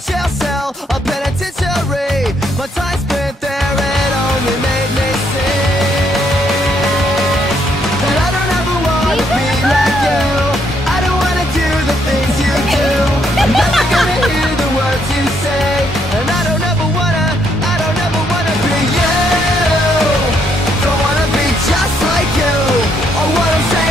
Cell cell, a penitentiary. My time's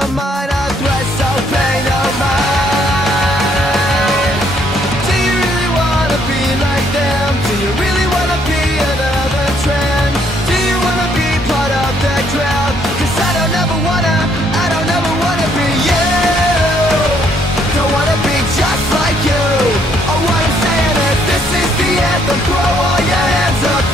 your mind. I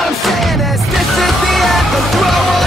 All I'm saying is this is the end, of the world.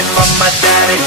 got it from my daddy.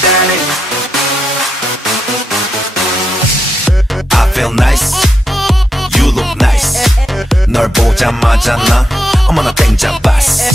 Daddy. I feel nice. You look nice. 널 보자마자 나 어머나 땡잡았어.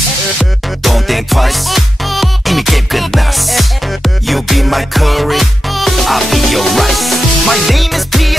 Don't think twice. 이미 게임 끝났어. You be my curry. I'll be your rice. My name is PS1.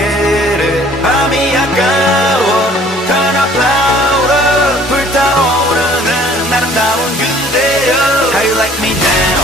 선수끼리 밤이 아까워. Turn up louder. 불타오르는 아름다운 그대여. How you like me now?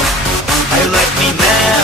How you like me now?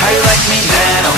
How you like me now?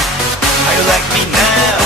How you like me now?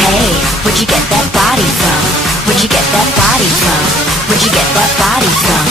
Hey, where'd you get that body from? Where'd you get that body from? Where'd you get that body from?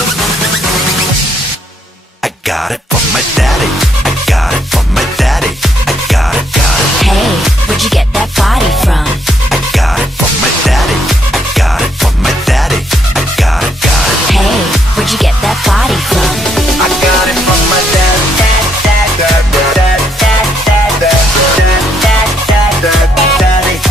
I got it from my daddy.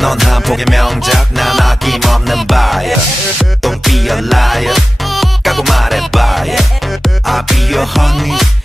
넌 한폭의 명작 난 아낌없는 바야 Don't be a liar 까고 말해봐야 I'll be your honey